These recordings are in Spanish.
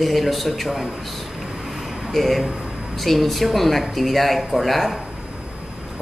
desde los ocho años. Eh, se inició con una actividad escolar,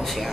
o sea,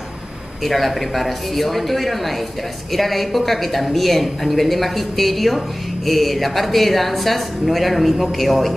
era la preparación, sobre todo eran maestras. Era la época que también, a nivel de magisterio, eh, la parte de danzas no era lo mismo que hoy.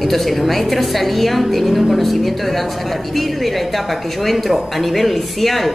Entonces las maestras salían teniendo un conocimiento de danza a partir de la etapa que yo entro a nivel liceal,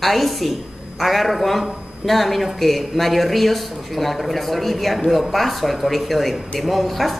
ahí sí, agarro con nada menos que Mario Ríos, como profesor Bolivia, luego paso al colegio de, de monjas,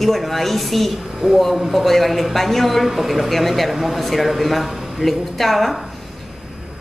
y bueno, ahí sí hubo un poco de baile español, porque lógicamente a las monjas era lo que más les gustaba,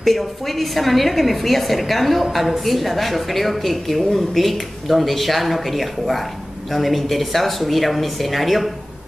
pero fue de esa manera que me fui acercando a lo que es la danza. Yo creo que, que hubo un clic donde ya no quería jugar, donde me interesaba subir a un escenario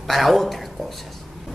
para otras cosas.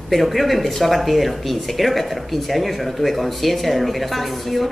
Pero creo que empezó a partir de los 15. Creo que hasta los 15 años yo no tuve conciencia de lo que era subir un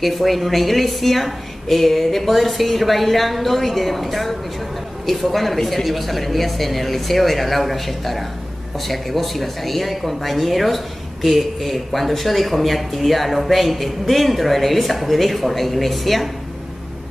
que fue en una iglesia, eh, de poder seguir bailando y de demostrar lo que yo estaba. Y fue cuando empecé a vos aprendías en el liceo, era Laura ya estará. O sea que vos ibas ahí de compañeros que eh, cuando yo dejo mi actividad a los 20 dentro de la iglesia, porque dejo la iglesia,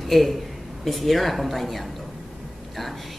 eh, me siguieron acompañando.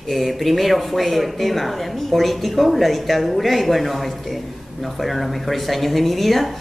Eh, primero fue el tema político, la dictadura, y bueno, este, no fueron los mejores años de mi vida.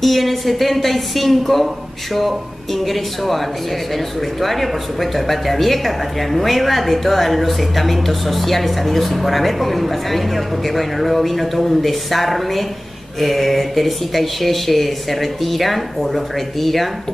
Y en el 75 yo ingreso a tenía que tener su vestuario, por supuesto, de Patria Vieja, de Patria Nueva, de todos los estamentos sociales habidos y por haber, porque nunca sabía, porque bueno, luego vino todo un desarme eh, Teresita y Yeye se retiran o los retiran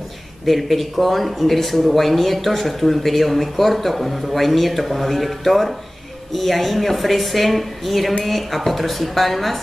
del Pericón, ingresa Uruguay Nieto, yo estuve un periodo muy corto con Uruguay Nieto como director y ahí me ofrecen irme a Potros y Palmas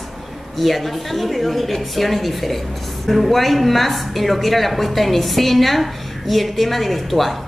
y a dirigir dos direcciones diferentes. Uruguay más en lo que era la puesta en escena y el tema de vestuario,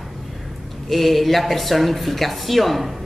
eh, la personificación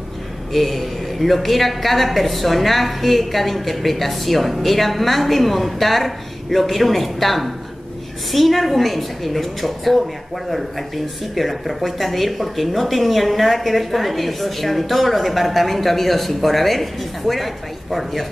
eh, lo que era cada personaje, cada interpretación. Era más de montar lo que era una estampa, sin argumentos, que les chocó, me acuerdo al, principio, las propuestas de él, porque no tenían nada que ver con lo que en todos los departamentos habidos y por haber, y fuera del país, por Dios.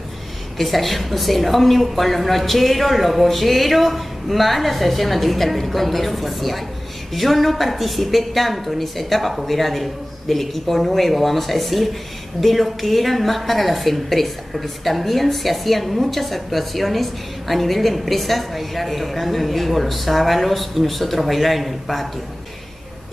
Que salíamos en ómnibus con los nocheros, los boyeros, más la Asociación Nativista del Pericón, todo oficial. Yo no participé tanto en esa etapa porque era del, equipo nuevo, vamos a decir, de los que eran más para las empresas, porque también se hacían muchas actuaciones a nivel de empresas, bailar eh, tocando en vivo los sábados y nosotros bailar en el patio.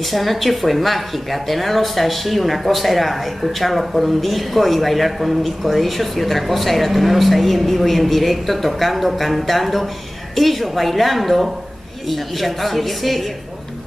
Esa noche fue mágica, tenerlos allí, una cosa era escucharlos por un disco y bailar con un disco de ellos y otra cosa era tenerlos ahí en vivo y en directo, tocando, cantando, ellos bailando y, ya estaban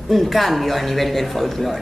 un cambio a nivel del folclore.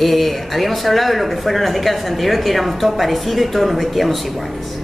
Eh, habíamos hablado de lo que fueron las décadas anteriores, que éramos todos parecidos y todos nos vestíamos iguales.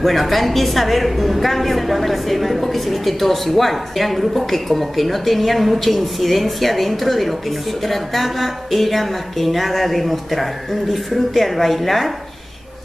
Bueno, acá empieza a haber un cambio cuando hace grupos que se viste todos iguales. Eran grupos que como que no tenían mucha incidencia dentro de lo que se trataba, era más que nada demostrar un disfrute al bailar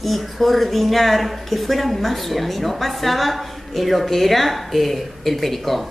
y coordinar que fueran más o menos. No pasaba en lo que era eh, el pericón.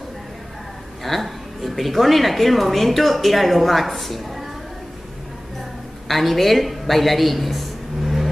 El pericón en aquel momento era lo máximo, a nivel bailarines,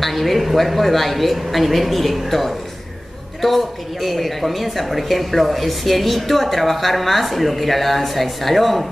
a nivel cuerpo de baile, a nivel directores. Todos eh, comienza, por ejemplo, el cielito a trabajar más en lo que era la danza de salón,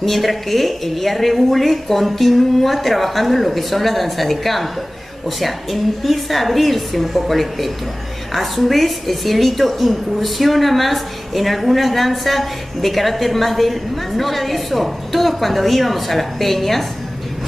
mientras que Elías Regule continúa trabajando en lo que son las danzas de campo. O sea, empieza a abrirse un poco el espectro. A su vez, el cielito incursiona más en algunas danzas de carácter más del... Más no de eso, todos cuando íbamos a las peñas,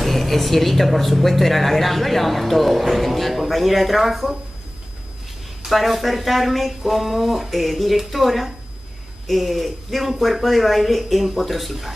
eh, el cielito por supuesto era la gran, íbamos todos, Argentina, compañera de trabajo, para ofertarme como eh, directora eh, de un cuerpo de baile en Potrosipal,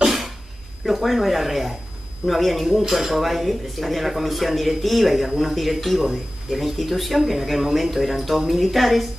lo cual no era real. No había ningún cuerpo de baile, había la comisión directiva y algunos directivos de, la institución, que en aquel momento eran todos militares,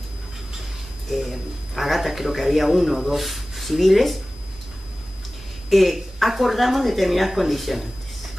eh, a creo que había uno o dos civiles, eh, acordamos determinadas condiciones.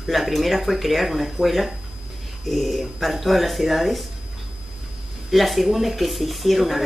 La primera fue crear una escuela para todas las edades, la segunda es que se hicieron una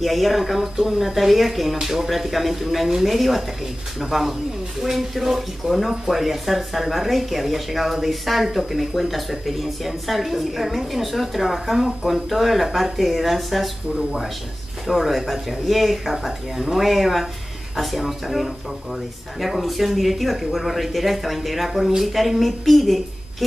Y ahí arrancamos toda una tarea que nos llevó prácticamente un año y medio hasta que nos vamos. Encuentro y conozco a Eleazar Salvarrey, que había llegado de Salto, que me cuenta su experiencia en Salto. Principalmente nosotros trabajamos con toda la parte de danzas uruguayas. Todo lo de Patria Vieja, Patria Nueva, hacíamos también un poco de salto. La comisión directiva, que vuelvo a reiterar, estaba integrada por militares, me pide que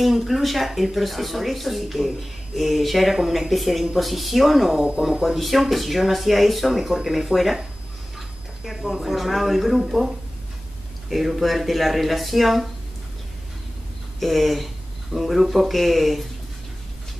incluya el proceso de eso y que eh, ya era como una especie de imposición o como condición que si yo no hacía eso, mejor que me fuera. Había conformado el grupo, el grupo de arte la relación, eh, un grupo que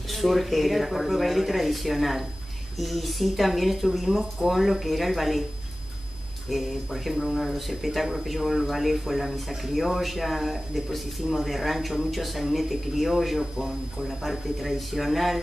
surge de baile tradicional. Y sí, también estuvimos con lo que era el ballet eh, por ejemplo, uno de los espectáculos que llevó el ballet fue la misa criolla, después hicimos de rancho mucho sainete criollo con, la parte tradicional,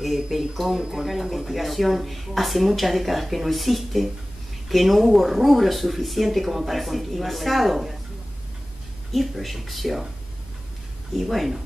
eh, pericón con la investigación, hace muchas décadas que no existe, que no hubo rubro suficiente como para continuar y proyección. Y bueno,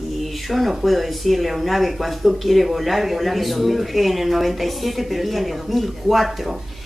y yo no puedo decirle a un ave cuando quiere volar, volar surge en el 97, pero en el 2004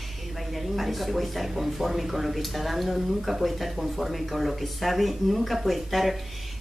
nunca puede estar conforme con lo que está dando, nunca puede estar conforme con lo que sabe, nunca puede estar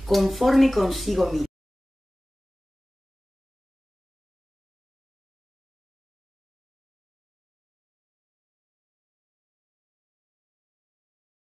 conforme consigo mismo.